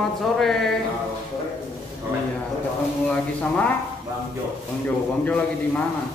selamat sore. Halo, sore. Iya, ketemu lagi sama Bang Jo, Bang Jo. Bang Jo lagi di mana?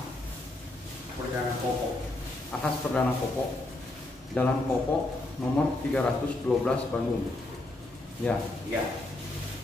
Perdana Koko. Atas Perdana Kopo. Jalan Kopo nomor 312 Bandung. Ya, Iya.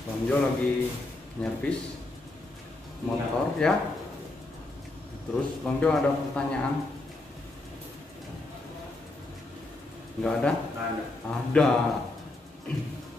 Bang Jo lagi nyervis motor ya. Terus Bang Jo ada pertanyaan? Nggak ada? Nggak ada. Ada.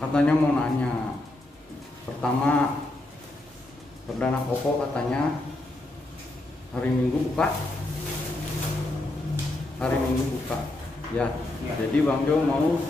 Katanya mau nanya. Pertama, Perdana Kopo katanya hari Minggu buka. Hari Minggu buka. Ya. Ya. Jadi Bang Jo mau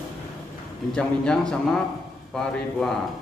bincang-bincang sama Pak Ridwan.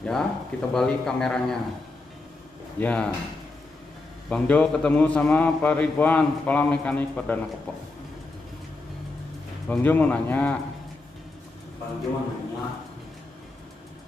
Ya, kita balik kameranya. Ya. Bang Jo ketemu sama Pak Ridwan, kepala mekanik Perdana Kopo. Bang Jo mau nanya, Bang Jo nanya,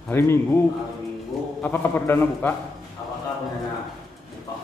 hari Minggu hari Minggu apakah perdana buka? apakah perdana buka?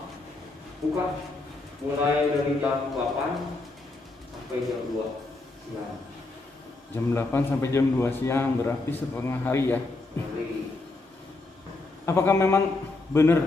Buka. Mulai dari jam 8 sampai jam 2 siang. Jam 8 sampai jam 2 siang berarti setengah hari ya. Dari Apakah memang benar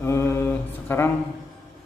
eh, sekarang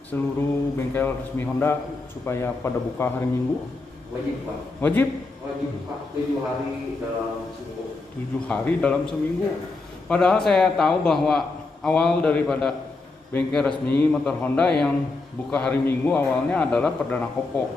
seluruh bengkel resmi Honda supaya pada buka hari Minggu? wajib Pak. Wajib Wajib buka 7 hari dalam seminggu. 7 hari dalam seminggu. Padahal saya tahu bahwa awal daripada bengkel resmi motor Honda yang buka hari Minggu awalnya adalah Perdana Kopo.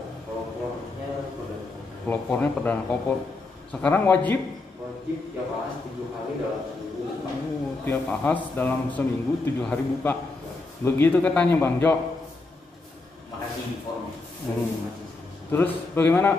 Pelopornya Perdana Kopo. Sekarang wajib wajib ya bahas 7 hari dalam seminggu. Oh, tiap ahas dalam seminggu tujuh hari buka. Begitu katanya Bang Jo. Makasih inform. Hmm. Terus bagaimana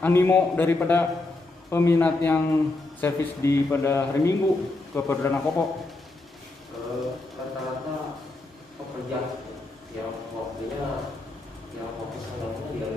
animo daripada peminat yang servis di pada hari Minggu ke Perdana Kopo? Eh, rata-rata pekerja yang waktunya yang fokus dia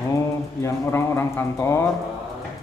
Oh, yang orang-orang kantor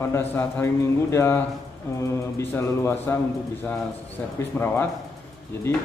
pada saat hari Minggu dia eh, bisa leluasa untuk bisa servis merawat. Jadi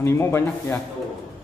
animo banyak ya. Tuh,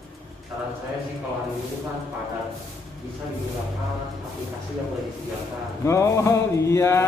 saran saya sih kalau hari itu kan padat bisa digunakan aplikasi yang boleh disediakan. Oh iya,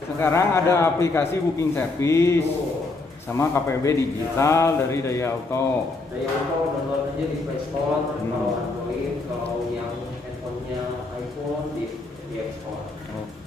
sekarang ada aplikasi booking service Tuh, sama KPB digital dari Daya Auto. Daya itu download aja di Play Store Hmm. kalau Android, kalau yang handphonenya iPhone di di App Store.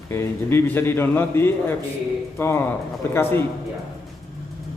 Oke, jadi bisa di-download di App Di- Store, aplikasi Ya.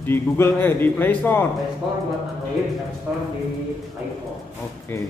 di Google eh di Play Store. Play Store buat Android, App Store di iPhone. Oke.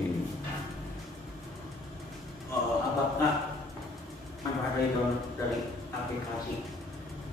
Apakah dari download dari aplikasi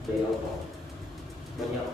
Auto? Banyak.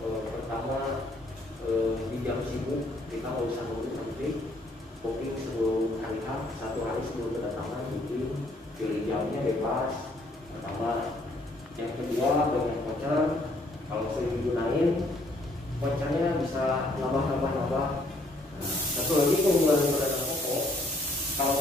Eh, pertama eh, di jam sibuk kita nggak usah nunggu nanti booking sebelum hari H satu hari sebelum kedatangan booking pilih jamnya bebas pertama yang kedua banyak voucher kalau sering digunain vouchernya bisa nambah nambah nambah Nah, satu lagi keunggulan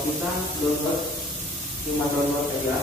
kita download cuma download aja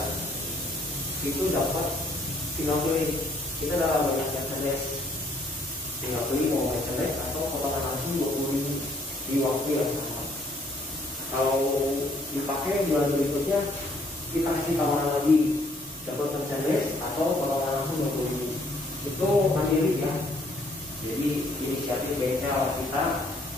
itu dapat tinggal beli kita dalam banyak merchandise tinggal beli mau merchandise atau potongan langsung 20 ribu. Di waktu yang sama. Kalau dipakai bulan berikutnya kita kasih tawaran lagi. Dapat merchandise atau potongan langsung 20 ribu itu mandiri ya jadi inisiatif bengkel kita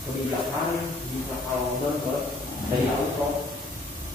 kebijakan bisa kalau download dari auto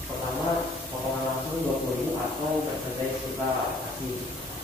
pertama potongan langsung 20 ribu atau merchandise kita kasih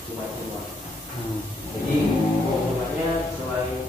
cuma-cuma Hmm. jadi keuntungannya selain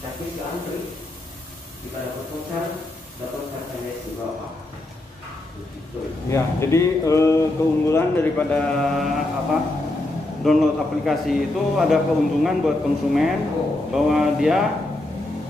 servis ke antri kita dapat voucher dapat merchandise juga pak begitu Ya, jadi eh, keunggulan daripada apa? Download aplikasi itu ada keuntungan buat konsumen bahwa dia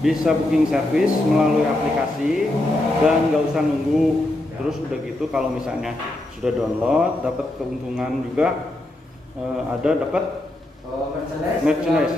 bisa booking service melalui aplikasi dan nggak usah nunggu. Terus udah gitu kalau misalnya sudah download dapat keuntungan juga eh, ada dapat kalau merchandise Merchandise.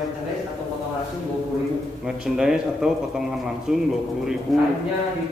merchandise atau potongan langsung 20 ribu merchandise atau potongan langsung 20.000 hanya di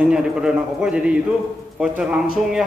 hanya di Perdana Kopo jadi itu voucher langsung ya.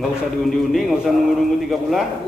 Nggak usah diundi-undi nggak usah nunggu-nunggu tiga bulan.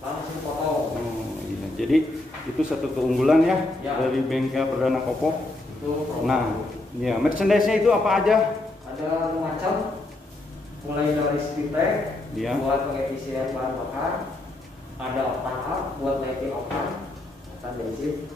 Langsung potong. Oh, iya. jadi itu satu keunggulan ya, ya. dari bengkel Perdana Kopo itu nah ya merchandise-nya itu apa aja? Ada macam. Mulai dari speed ya. buat pengisian bahan bakar. Ada open up buat naikin open open bensin.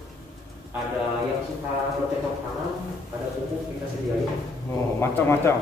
Ada yang suka bercocok tangan ada pupuk kita sediain. Oh, macam-macam.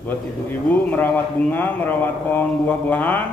buat ibu-ibu merawat bunga, merawat pohon buah-buahan,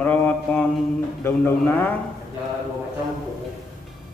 merawat pohon daun-daunan. ada dua macam pupuk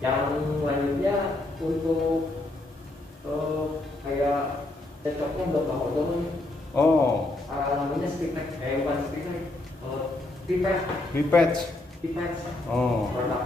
yang lanjutnya untuk eh, kayak cocoknya buat bang Odo nih Oh, Ah, namanya Stipek eh bukan Stipek eh, Tipek repatch. Tipek Oh, produknya Tipek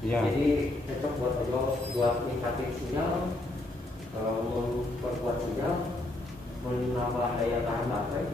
iya. jadi cocok buat Odo buat meningkatin sinyal eh, memperkuat sinyal menambah daya tahan baterai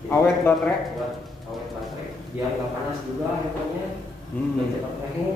Jadi, Awet baterai. buat awet baterai biar nggak panas juga handphonenya Hmm. dan cepat hang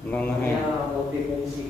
Nggak ngehe. hanya multifungsi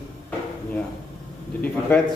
Iya. Jadi repatch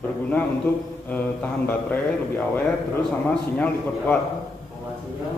berguna untuk eh, tahan baterai lebih awet, terus sama sinyal diperkuat. penguat sinyal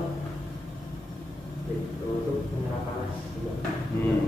itu untuk menyerap panas juga Hmm.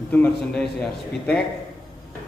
Itu merchandise ya, Spitek.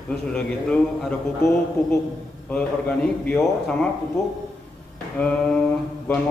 Terus udah gitu ada pupuk, pupuk eh, organik, bio, sama pupuk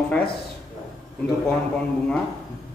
Fresh untuk pohon-pohon bunga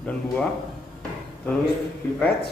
dan buah. Terus tanah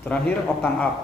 Terakhir Octan Up.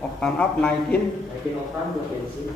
Octan Up naikin naikin oktan buat bensin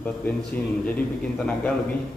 buat bensin, jadi bikin tenaga lebih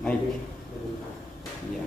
naik. Iya.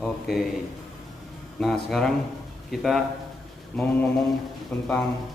Oke. Nah, sekarang kita mau ngomong tentang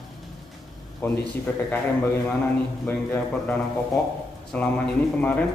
kondisi PPKM bagaimana nih Bang Perdana Kopok selama ini kemarin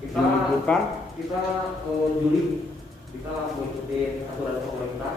kita diliburkan kita eh, Juli kita mengikuti aturan pemerintah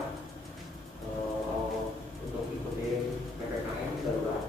eh, untuk ikutin ppkm darurat.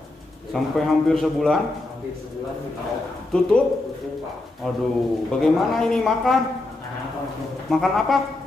Sampai hampir sebulan? Hampir sebulan kita tutup. tutup pak. Aduh, bagaimana ini makan? Makan apa?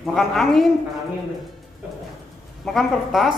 Makan angin, angin makan kertas.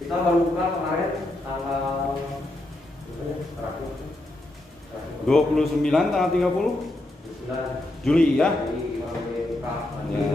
kita baru buka kemarin tanggal berapa ya? terakhir terakhir 29 tanggal 30 bulan Juli ya. Ya.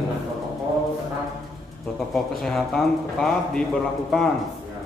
protokol kesehatan tetap diberlakukan. ya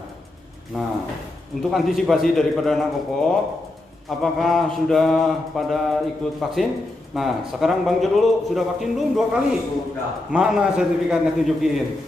Nah, untuk antisipasi dari Perdana Kopok, apakah sudah pada ikut vaksin? Nah, sekarang Bang Jo dulu sudah vaksin belum dua kali? sudah Mana sertifikatnya tunjukin?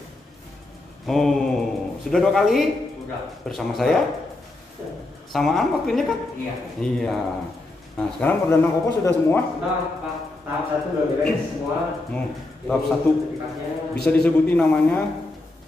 Oh, sudah dua kali sudah bersama saya? Samaan waktunya kan? iya Iya. Nah, sekarang Perdana Kopok sudah semua? Nah, Pak, tahap satu udah beres semua. Hmm, tahap satu. Bisa disebutin namanya?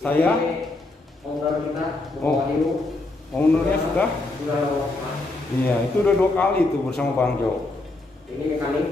Saya? Ini owner kita, Oh. Bung Wahyu. Ownernya sudah? Sudah. Iya, itu udah dua kali tuh bersama Bang Jo. Ini mekanik,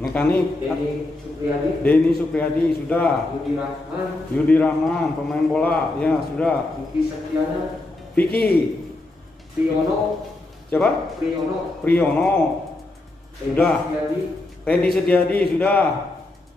Mekanik. Denny Supriyadi, Denny Supriyadi sudah. Budi Rahman, Yudi Rahman pemain bola. Ya sudah. Buki Setiana, Vicky. Priyono, siapa? Priyono, Priyono. Sudah. Supriyadi, Teddy Setiadi sudah.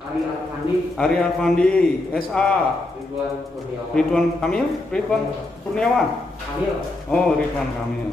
Ari Arfandi, Ari Arfandi SA Ridwan Kurniawan. Ridwan Kamil? Ridwan Kurniawan? Kamil. Oh Ridwan Kamil.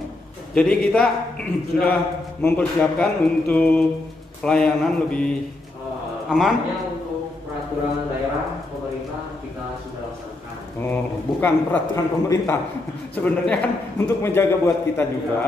Jadi kita sudah mempersiapkan untuk pelayanan lebih Eh, Aman? artinya untuk peraturan daerah pemerintah kita sudah laksanakan. Oh, bukan peraturan pemerintah. Sebenarnya kan untuk menjaga buat kita juga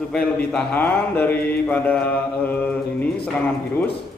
supaya lebih tahan daripada eh, ini serangan virus,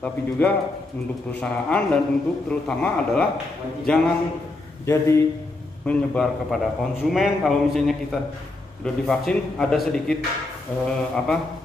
tapi juga untuk perusahaan dan untuk terutama adalah jangan jadi menyebar kepada konsumen kalau misalnya kita udah divaksin ada sedikit eh, apa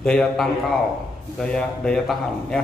daya tangkal, daya daya tahan ya.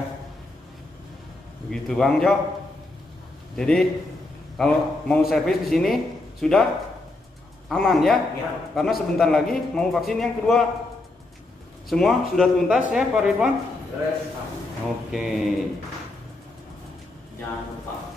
Begitu Bang Jo. Jadi kalau mau servis di sini sudah aman ya? Ya. Karena sebentar lagi mau vaksin yang kedua. Semua sudah tuntas ya Pak Ridwan? Oke. jangan lupa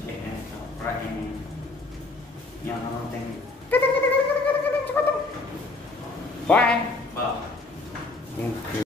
share, subscribe, and yang penting Bye. increase